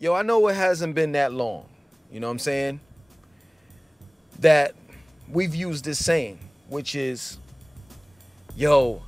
Yo, I know it hasn't been that long. You know what I'm saying? That we've used this saying, which is, yo,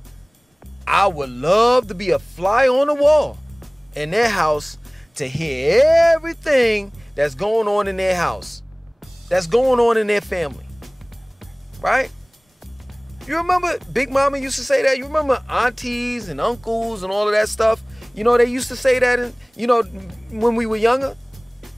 I would love to be a fly on the wall in their house to hear everything that's going on in their house, that's going on in their family. Right? You remember Big Mama used to say that? You remember aunties and uncles and all of that stuff? You know, they used to say that, in, you know, when we were younger.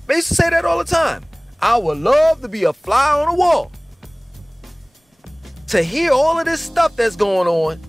They used to say that all the time. I would love to be a fly on the wall. To hear all of this stuff that's going on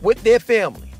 with their family.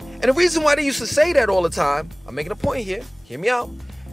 And the reason why they used to say that all the time, I'm making a point here, hear me out.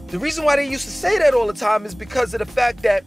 The reason why they used to say that all the time is because of the fact that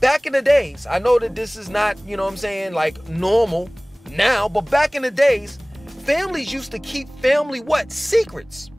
back in the days, I know that this is not, you know what I'm saying, like normal now, but back in the days, families used to keep family what? Secrets.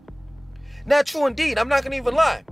Not true indeed. I'm not going to even lie.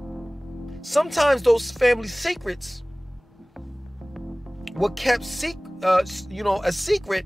Sometimes those family secrets were kept sec- uh, you know, a secret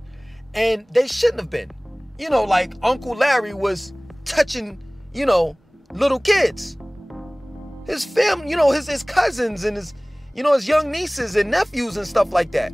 and they shouldn't have been. You know, like Uncle Larry was touching, you know, little kids. His family, you know, his his cousins and his you know, his young nieces and nephews and stuff like that.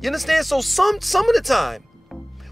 You understand? So some some of the time,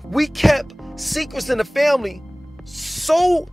we kept secrets in the family so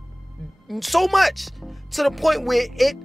so much to the point where it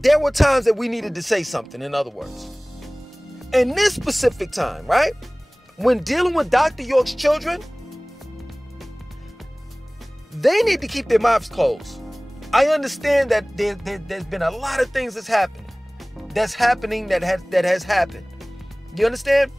there were times that we needed to say something in other words. In this specific time right when dealing with dr york's children they need to keep their mouths closed. I understand that there, there, has been a lot of things that's happening that's happening that has that has happened. You understand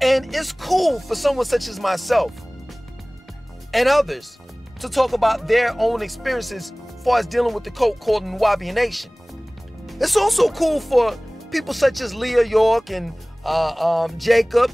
and it's cool for someone such as myself and others to talk about their own experiences as far as dealing with the cult called Nuwaubian Nation. It's also cool for people such as Leah York and uh, um, Jacob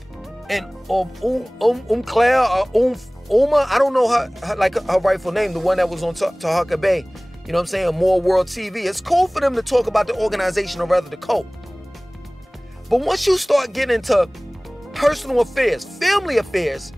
and um, um, um, um Claire or um, Uma. I don't know her, her, like her rightful name, the one that was on Tahaka Bay. You know what I'm saying? More World TV. It's cool for them to talk about the organization or rather the cult. But once you start getting into personal affairs, family affairs,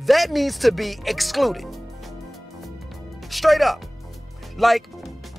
that needs to be excluded. Straight up. Like,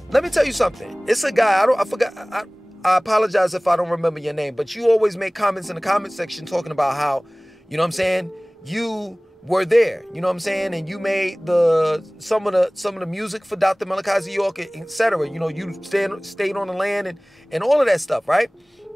let me tell you something. It's a guy, I don't I forgot I, I apologize if I don't remember your name, but you always make comments in the comment section talking about how, you know what I'm saying, you were there, you know what I'm saying, and you made the some of the some of the music for Dr. Malachi York, etc. You know, you stand, stayed on the land and and all of that stuff, right?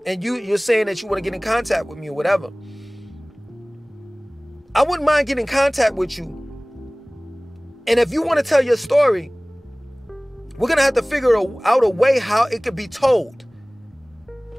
And you you're saying that you want to get in contact with me or whatever. I wouldn't mind getting in contact with you. And if you want to tell your story, we're going to have to figure out a way how it could be told.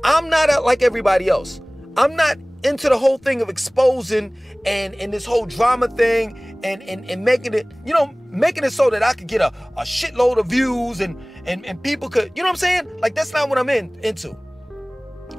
I'm not like everybody else. I'm not into the whole thing of exposing and and this whole drama thing and and, and making it, you know, making it so that I could get a, a shitload of views and, and and people could, you know what I'm saying? Like that's not what I'm in into.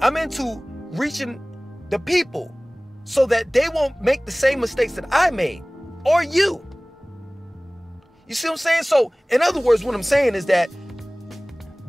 I'm into reaching the people so that they won't make the same mistakes that I made or you. You see what I'm saying? So, in other words, what I'm saying is that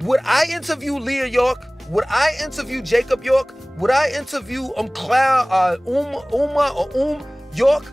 would I interview Leah York? Would I interview Jacob York? Would I interview um Claire, uh, Uma, Uma or Um York?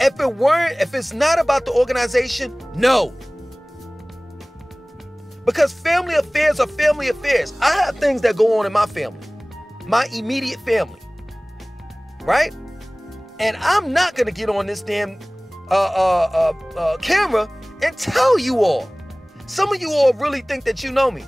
If it weren't, if it's not about the organization, no. Because family affairs are family affairs. I have things that go on in my family, my immediate family right? And I'm not gonna get on this damn uh, uh, uh, uh, camera and tell you all. Some of you all really think that you know me.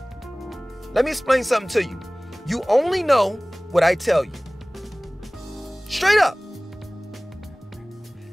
Let me explain something to you. You only know what I tell you. Straight up.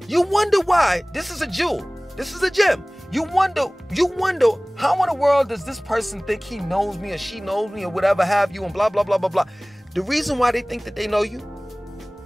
You wonder why this is a jewel. This is a gem. You wonder, you wonder how in the world does this person think he knows me or she knows me or whatever have you and blah blah blah blah blah. The reason why they think that they know you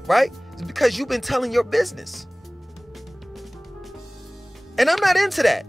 right? It's because you've been telling your business. And I'm not into that.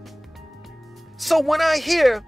So when I hear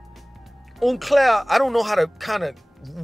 un clair, I don't know how to kind of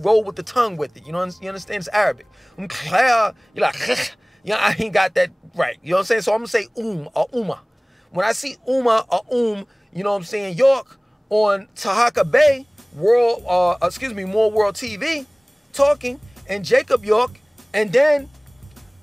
roll with the tongue with it. You know, you understand? It's Arabic. Un clair, you're like, know, I ain't got that right. You know what I'm saying? So I'm gonna say um or uma. When I see uma or um, you know what I'm saying, York on Tahaka Bay, World, uh, excuse me, More World TV, talking, and Jacob York, and then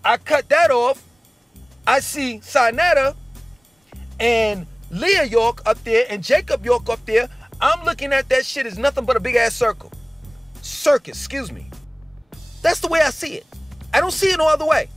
I cut that off. I see Sa Neter and Leah York up there and Jacob York up there, I'm looking at that shit as nothing but a big ass circle. Circus, excuse me. That's the way I see it. I don't see it no other way.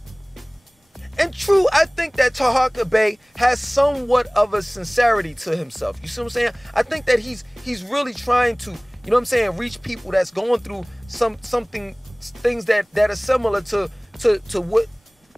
And true, I think that Tahaka Bay has somewhat of a sincerity to himself. You see what I'm saying? I think that he's he's really trying to, you know what I'm saying, reach people that's going through some something things that that are similar to to to what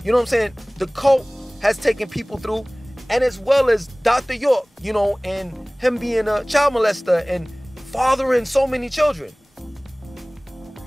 you know what I'm saying, the cult has taken people through and as well as Dr. York, you know, and him being a child molester and fathering so many children.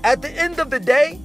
At the end of the day,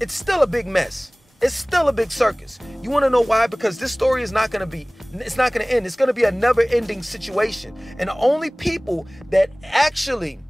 it's still a big mess. It's still a big circus. You want to know why? Because this story is not going to be, it's not going to end. It's going to be a never ending situation. And the only people that actually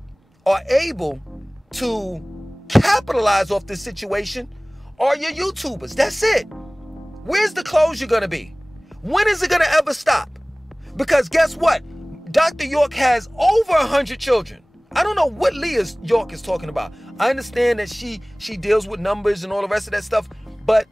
are able to capitalize off this situation are your YouTubers. That's it. Where's the closure going to be? When is it going to ever stop? Because guess what? Dr. York has over 100 children. I don't know what Leah York is talking about. I understand that she she deals with numbers and all the rest of that stuff, but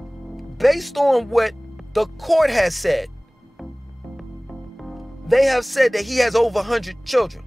based on what the court has said, they have said that he has over 100 children.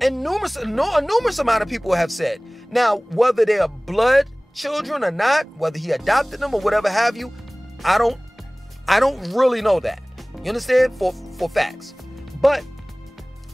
And numerous, no, a numerous amount of people have said. Now, whether they are blood children or not, whether he adopted them or whatever have you, I don't I don't really know that. You understand? For for facts. But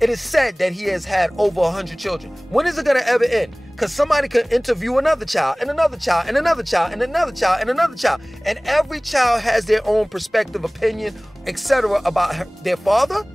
it is said that he has had over 100 children. When is it going to ever end? Because somebody could interview another child and another child and another child and another child and another child. And every child has their own perspective, opinion, etc. about her, their father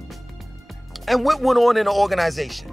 and what went on in the organization.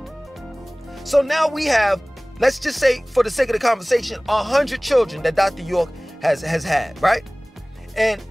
So now we have, let's just say for the sake of the conversation, 100 children that Dr. York has, has had, right? And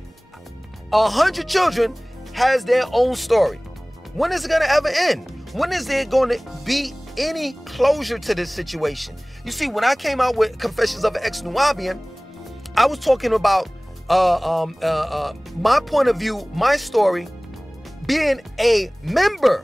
100 children has their own story. When is it going to ever end? When is there going to be any closure to this situation? You see, when I came out with Confessions of an Ex Nuwaubian, I was talking about uh, um, uh, uh, my point of view, my story, being a member.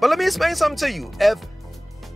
But let me explain something to you. If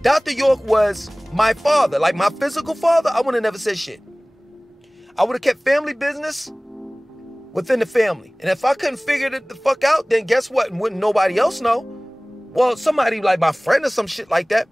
Dr. York was my father, like my physical father, I would have never said shit. I would have kept family business within the family. And if I couldn't figure it the fuck out, then guess what? Wouldn't nobody else know? Well, somebody like my friend or some shit like that.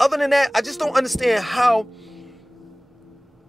Other than that, I just don't understand how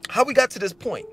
how we got to this point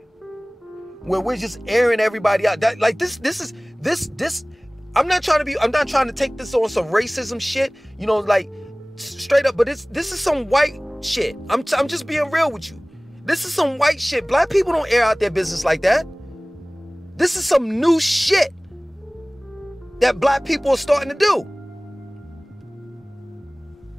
where we're just airing everybody out. That, like this, this is this this. I'm not trying to be. I'm not trying to take this on some racism shit. You know, like straight up. But it's this is some white shit. I'm t- I'm just being real with you. This is some white shit. Black people don't air out their business like that. This is some new shit that black people are starting to do.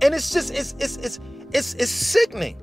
And it's just it's it's it's it's it's sickening.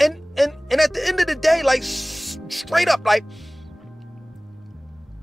And and and at the end of the day, like straight up, like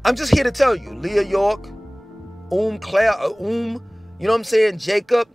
I'm just here to tell you, Leah York, Um Claire, Um, you know what I'm saying, Jacob,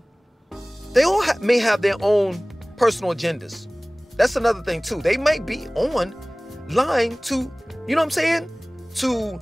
they all ha- may have their own personal agendas. That's another thing too. They might be on line to you know what I'm saying? To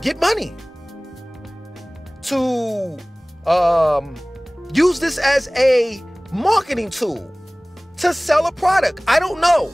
get money. To um, use this as a marketing tool to sell a product. I don't know.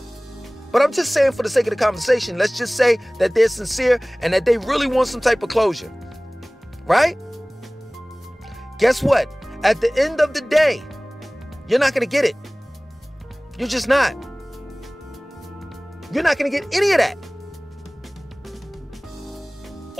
But I'm just saying for the sake of the conversation, let's just say that they're sincere and that they really want some type of closure. Right? Guess what? At the end of the day, you're not going to get it. You're just not. You're not going to get any of that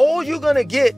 all you're gonna get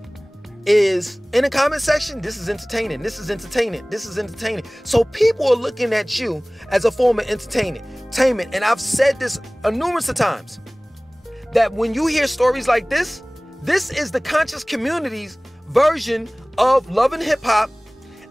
is in the comment section, this is entertaining, this is entertaining, this is entertaining. So people are looking at you as a form of entertainment. And I've said this a numerous of times that when you hear stories like this, this is the conscious community's version of love and hip hop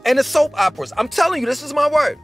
and the soap operas. I'm telling you, this is my word.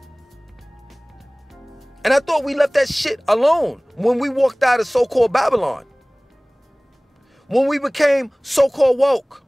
And I thought we left that shit alone when we walked out of so called Babylon when we became so called woke.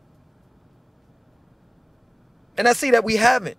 And I see that we haven't.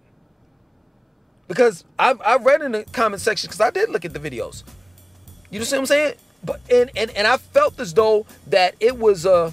Because I've, I've read in the comment section, because I did look at the videos. You see what I'm saying? But and, and and I felt as though that it was uh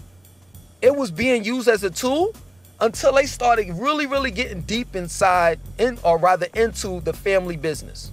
it was being used as a tool until they started really, really getting deep inside in or rather into the family business.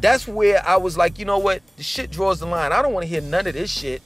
That's where I was like, you know what? The shit draws the line. I don't want to hear none of this shit.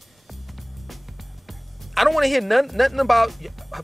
I don't want to hear none, nothing about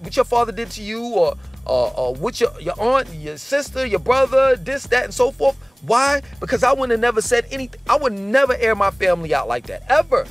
what your father did to you or, or, or what your, your aunt, your sister, your brother, this, that, and so forth. Why? Because I wouldn't have never said anything. I would never air my family out like that, ever.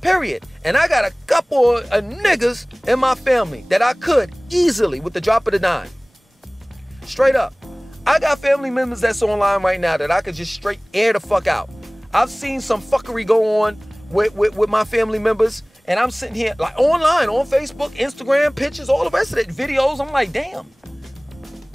Period. And I got a couple of niggas in my family that I could easily with the drop of the dime. Straight up. I got family members that's online right now that I could just straight air the fuck out. I've seen some fuckery go on with, with, with my family members, and I'm sitting here like online, on Facebook, Instagram, pictures, all the rest of it, videos. I'm like, damn.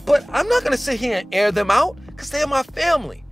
But I'm not gonna sit here and air them out because they're my family.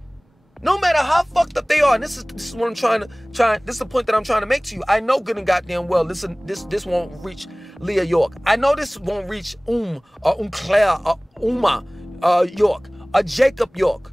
No matter how fucked up they are, and this is this is what I'm trying to try. This is the point that I'm trying to make to you. I know good and goddamn well. Listen, this this won't reach Leah York. I know this won't reach Um or Um Claire or Uma uh, York or Jacob York,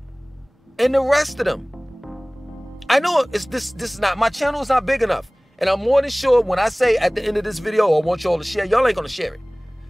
and the rest of them. I know it's this this is not my channel is not big enough. And I'm more than sure when I say at the end of this video, I want y'all to share, y'all ain't gonna share it.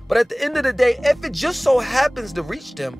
But at the end of the day, if it just so happens to reach them,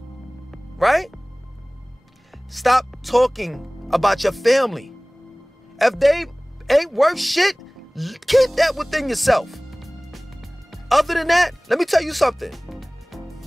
right? Stop talking about your family. If they ain't worth shit, keep that within yourself. Other than that, let me tell you something.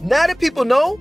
Now that people know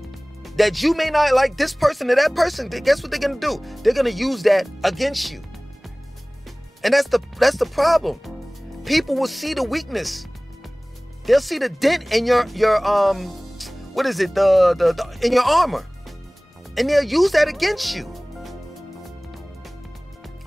that you may not like this person or that person, guess what they're gonna do? They're gonna use that against you. And that's the that's the problem. People will see the weakness. They'll see the dent in your your um what is it? The the, the in your armor and they'll use that against you.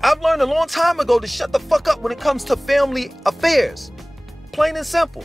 I've learned a long time ago to shut the fuck up when it comes to family affairs. Plain and simple.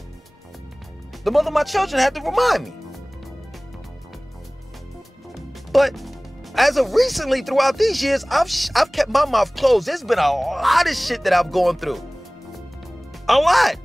The mother of my children had to remind me. But as of recently, throughout these years, I've I've kept my mouth closed. There's been a lot of shit that I've gone through. A lot.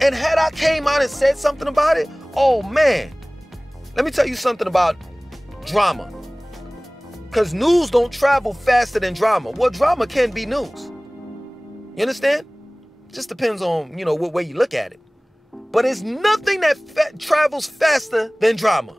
And had I came out and said something about it, oh man. Let me tell you something about drama. Because news don't travel faster than drama. Well, drama can be news. You understand? Just depends on, you know, what way you look at it. But it's nothing that fa travels faster than drama.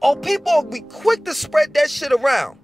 Oh, people will be quick to spread that shit around.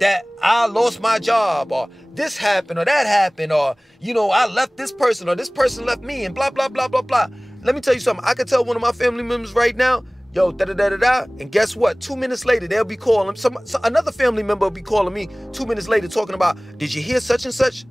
That I lost my job, or this happened, or that happened, or, you know, I left this person, or this person left me, and blah, blah, blah, blah, blah. Let me tell you something. I could tell one of my family members right now, yo, da da da da da. And guess what? Two minutes later, they'll be calling some, some another family member will be calling me two minutes later talking about, did you hear such and such?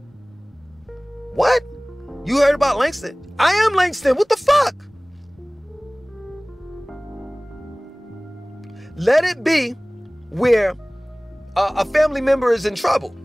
What? You heard about Langston? I am Langston. What the fuck? Let it be where uh, a family member is in trouble.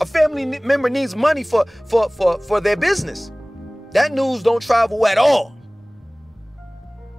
A family member needs money for, for, for, for their business. That news don't travel at all.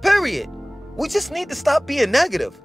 Period. We just need to stop being negative.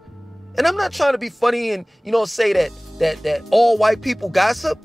And I'm not trying to be funny and you know say that that that all white people gossip,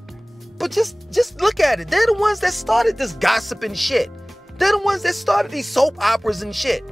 but just just look at it. They're the ones that started this gossiping shit. They're the ones that started these soap operas and shit.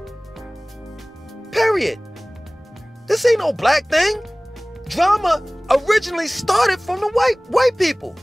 Period. This ain't no black thing. Drama originally started from the white white people.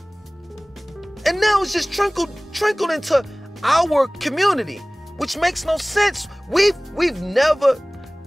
And now it's just trickled trickled into our community, which makes no sense. We've we've never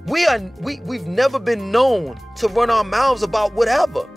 we are we we've never been known to run our mouths about whatever.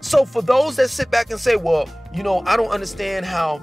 So for those that sit back and say, well, you know, I don't understand how,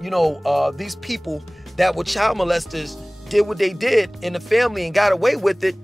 you know, uh, these people that were child molesters did what they did in the family and got away with it.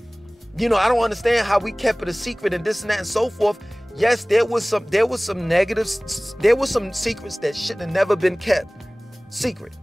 You know, I don't understand how we kept it a secret and this and that and so forth. Yes, there was some there was some negatives, there was some secrets that shouldn't have never been kept. Secret.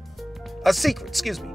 A secret, excuse me.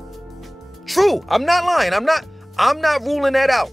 True. I'm not lying. I'm not I'm not ruling that out.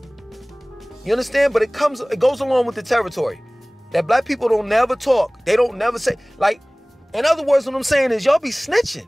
You understand? But it comes, it goes along with the territory. That black people don't never talk. They don't never say, like, in other words, what I'm saying is y'all be snitching.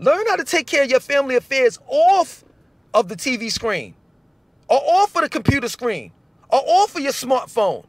Learn how to take care of your family affairs off of the TV screen. Or off of the computer screen. Or off of your smartphone.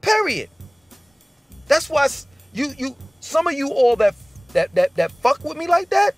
Period. That's why you you some of you all that that that that fuck with me like that,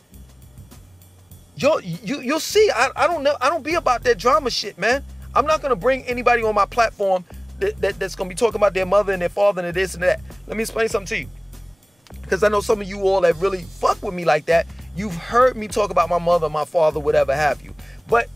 You'll, you, you'll see. I, I don't know. I don't be about that drama shit, man. I'm not gonna bring anybody on my platform that, that, that's gonna be talking about their mother and their father and this and that. Let me explain something to you. Because I know some of you all that really fuck with me like that. You've heard me talk about my mother, my father, whatever have you. But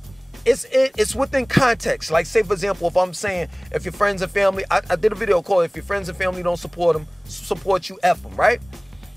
it's it, it's within context. Like say for example, if I'm saying if your friends and family, I, I did a video called "If your friends and family don't support them, support you, f them," right?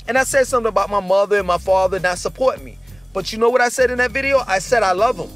And I said something about my mother and my father not supporting me. But you know what I said in that video? I said I love them.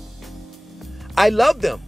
I love them.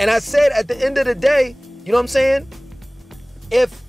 And I said at the end of the day, you know what I'm saying? If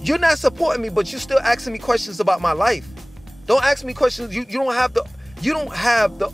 you're not supporting me, but you're still asking me questions about my life, don't ask me questions. You, you don't have the you don't have the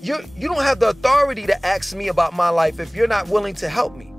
you you don't have the authority to ask me about my life if you're not willing to help me.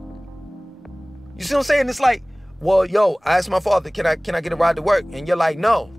You see what I'm saying? It's like, well, yo, I asked my father, can I can I get a ride to work? And you're like, no.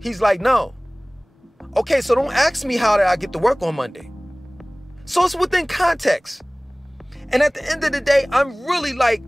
He's like, no. Okay, so don't ask me how did I get to work on Monday. So it's within context. And at the end of the day, I'm really like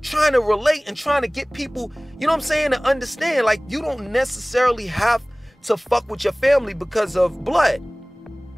trying to relate and trying to get people, you know what I'm saying, to understand like you don't necessarily have to fuck with your family because of blood.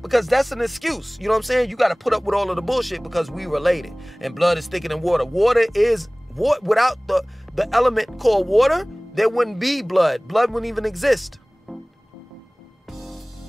Because that's an excuse. You know what I'm saying? You got to put up with all of the bullshit because we related. And blood is thicker than water. Water is what without the the element called water, there wouldn't be blood. Blood wouldn't even exist.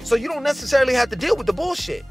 So you don't necessarily have to deal with the bullshit.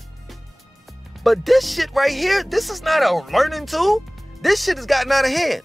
But this shit right here, this is not a learning tool. This shit has gotten out of hand.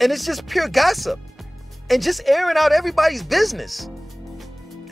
And it's just pure gossip and just airing out everybody's business.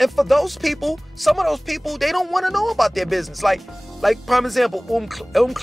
And for those people, some of those people, they don't want to know about their business. Like, like prime example, Um, um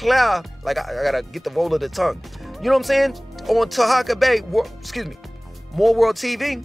like I, I, gotta get the roll of the tongue. You know what I'm saying? On Tahaka Bay, excuse me, More World TV,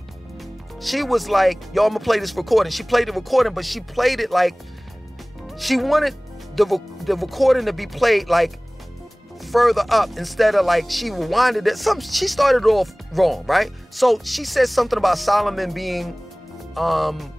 she was like, yo, I'm gonna play this recording. She played the recording, but she played it like she wanted the the recording to be played like further up instead of like she rewinded it. Some she started off wrong, right? So she said something about Solomon being um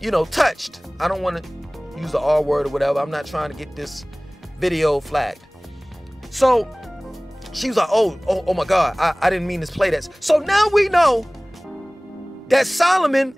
you know touched. I don't want to use the R word or whatever. I'm not trying to get this video flagged. So she was like, oh, oh, oh my God, I, I didn't mean to play that. So now we know that Solomon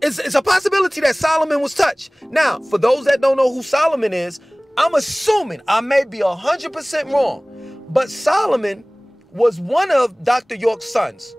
it's, it's a possibility that Solomon was touched. Now, for those that don't know who Solomon is, I'm assuming I may be 100% wrong, but Solomon was one of Dr. York's sons.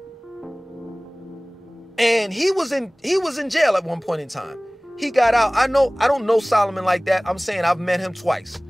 And he was in he was in jail at one point in time. He got out. I know I don't know Solomon like that. I'm saying I've met him twice.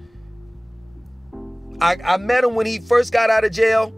I, I met him when he first got out of jail.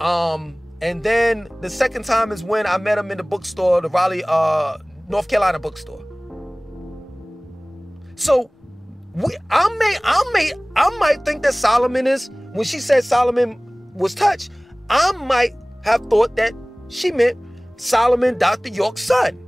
Um, and then the second time is when I met him in the bookstore, the Raleigh, uh, North Carolina bookstore. So we, I may, I may, I might think that Solomon is when she said Solomon was touched. I might have thought that she meant Solomon, Dr. York's son,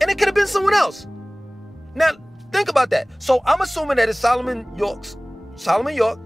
and it could have been someone else. Now think about that. So I'm assuming that it's Solomon York's, Solomon York,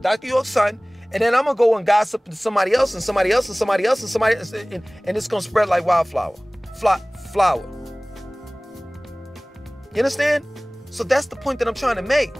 Dr. York's son, and then I'm gonna go and gossip to somebody else and somebody else and somebody else and somebody else, and, and it's gonna spread like wildflower. Fly, flower. You understand? So that's the point that I'm trying to make.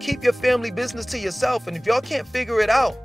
Keep your family business to yourself. And if y'all can't figure it out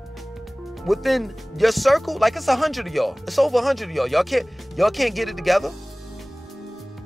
within your circle, like it's a hundred of y'all. It's over a hundred of y'all. Y'all can't y'all can't get it together.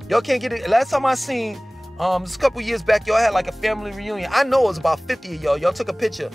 Y'all can't get it. Last time I seen um this couple years back, y'all had like a family reunion. I know it was about 50 of y'all. Y'all took a picture.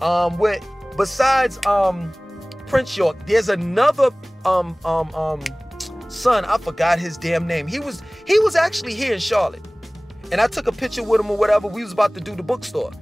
Um with besides um Prince York, there's another um um um son, I forgot his damn name. He was he was actually here in Charlotte. And I took a picture with him or whatever. We was about to do the bookstore.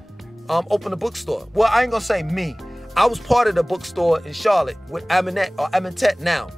Um, open the bookstore. Well, I ain't gonna say me. I was part of the bookstore in Charlotte with Aminet or Amintet now.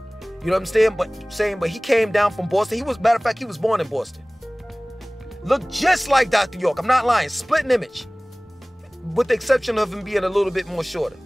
You know what I'm saying? But saying, but he came down from Boston. He was matter of fact, he was born in Boston. Looked just like Dr. York. I'm not lying. Split an image. With the exception of him being a little bit more shorter.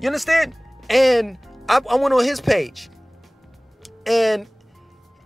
You understand? And I, I went on his page, and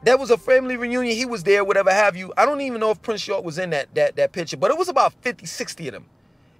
that was a family reunion. He was there, whatever have you. I don't even know if Prince York was in that that that picture, but it was about 50, 60 of them.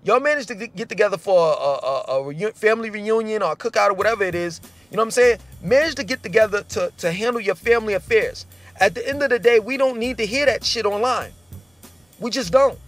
Y'all manage to get together for a, a, a reu family reunion or a cookout or whatever it is. You know what I'm saying? Manage to get together to, to handle your family affairs. At the end of the day, we don't need to hear that shit online. We just don't.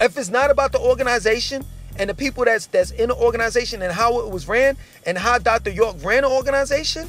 If it's not about the organization, and the people that's that's in the organization and how it was ran and how Dr. York ran the organization,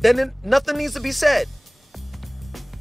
then nothing needs to be said.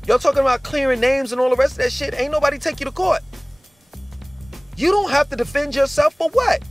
Y'all talking about clearing names and all the rest of that shit. Ain't nobody take you to court. You don't have to defend yourself for what?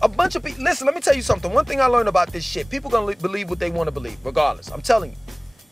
A bunch of people. Listen, let me tell you something. One thing I learned about this shit: people gonna believe what they want to believe, regardless. I'm telling you.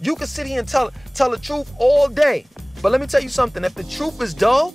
You can sit here and tell tell the truth all day, but let me tell you something. If the truth is dull,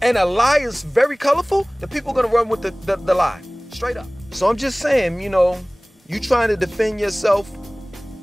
and a lie is very colorful, the people gonna run with the, the, the lie. Straight up. So I'm just saying, you know, you trying to defend yourself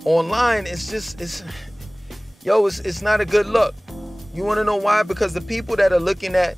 online, it's just it's yo, it's it's not a good look. You want to know why? Because the people that are looking at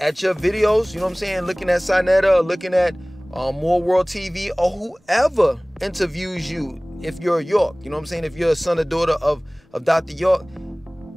at your videos, you know what I'm saying, looking at Sa Neter looking at um, More World TV or whoever interviews you, if you're York, you know what I'm saying, if you're a son or daughter of of Dr. York,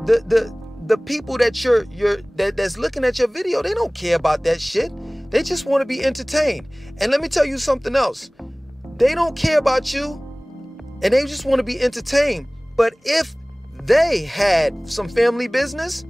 the the the people that you're you're that, that's looking at your video, they don't care about that shit. They just want to be entertained. And let me tell you something else. They don't care about you and they just want to be entertained. But if they had some family business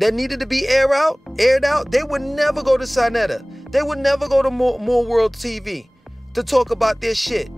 that needed to be aired out, aired out, they would never go to Sa Neter. They would never go to More, More World TV to talk about their shit.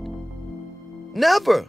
Never.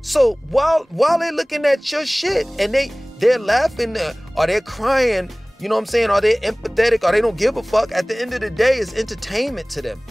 So while while they're looking at your shit and they they're laughing uh, or they're crying, you know what I'm saying? Are they empathetic or they don't give a fuck? At the end of the day, it's entertainment to them.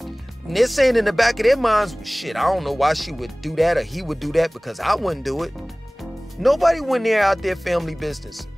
And they're saying in the back of their minds, shit, I don't know why she would do that or he would do that because I wouldn't do it. Nobody went near out their family business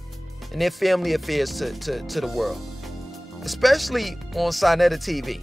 and their family affairs to, to, to the world, especially on Sa Neter TV.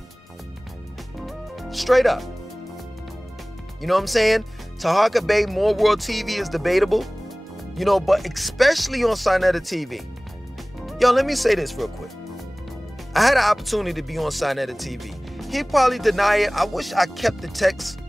Straight up. You know what I'm saying? Tahaka Bay More World TV is debatable, you know, but especially on Sa Neter TV. Yo, let me say this real quick. I had an opportunity to be on Sa Neter TV. He'd probably deny it. I wish I kept the text,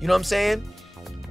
you know what I'm saying?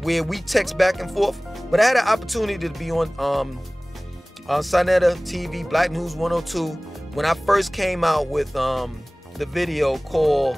Where we text back and forth. But I had an opportunity to be on um on Sa Neter TV, Black News 102, when I first came out with um the video called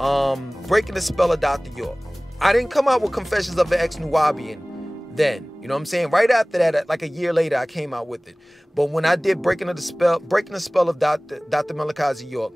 um Breaking the Spell of Dr. York. I didn't come out with Confessions of an Ex-Nuwaubian then. You know what I'm saying? Right after that, like a year later, I came out with it. But when I did Breaking the Spell, Breaking the Spell of Dr. Dr. Malachi Z. York,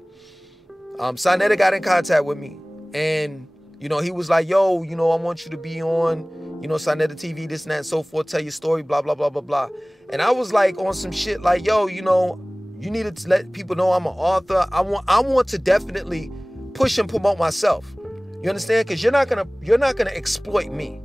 um, Sa Neter got in contact with me. And, you know, he was like, yo, you know, I want you to be on, you know, Sa Neter TV, this and that and so forth, tell your story, blah, blah, blah, blah, blah. And I was like on some shit like, yo, you know, you needed to let people know I'm an author. I want I want to definitely push and promote myself. You understand? Because you're not gonna you're not gonna exploit me.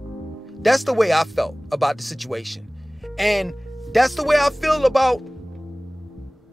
That's the way I felt about the situation. And that's the way I feel about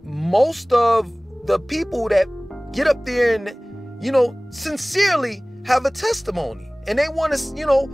most of the people that get up there and, you know, sincerely have a testimony. And they want to, you know,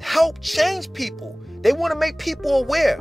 help change people. They want to make people aware.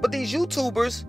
But these YouTubers,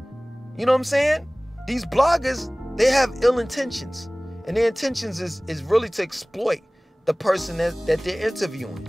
you know what I'm saying? These bloggers, they have ill intentions. And their intentions is, is really to exploit the person that, that they're interviewing.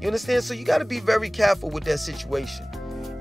You understand? So you got to be very careful with that situation.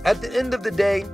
At the end of the day,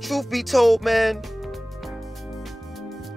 truth be told, man,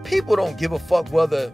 people don't give a fuck whether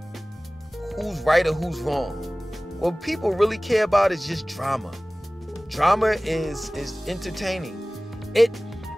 who's right or who's wrong. What people really care about is just drama. Drama is is entertaining. It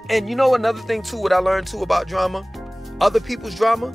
and you know another thing too, what I learned too about drama, other people's drama.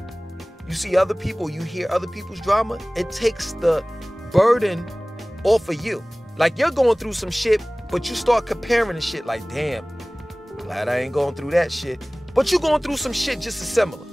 You see other people, you hear other people's drama. It takes the burden off of you. Like you're going through some shit, but you start comparing the shit like, damn, glad I ain't going through that shit. But you going through some shit just as similar.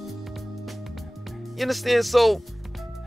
You understand? So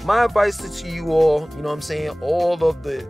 my advice to you all, you know what I'm saying, all of the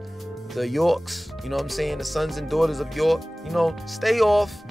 the Yorks, you know what I'm saying, the sons and daughters of York, you know, stay off,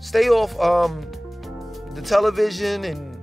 stay off um the television and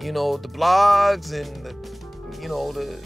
you know the blogs and the, you know the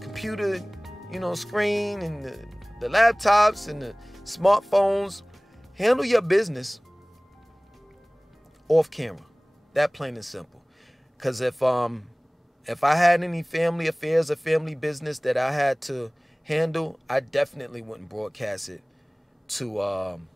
computer, you know, screen and the the laptops and the smartphones. Handle your business off camera. That plain and simple. Cause if um if I had any family affairs or family business that I had to handle, I definitely wouldn't broadcast it to um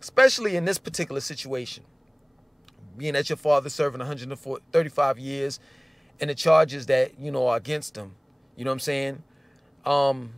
especially in this particular situation. Being that your father serving 135 years and the charges that, you know, are against him. You know what I'm saying? Um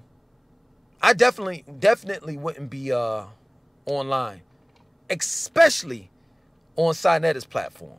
I definitely, definitely wouldn't be uh, online, especially on Sa Neter's platform.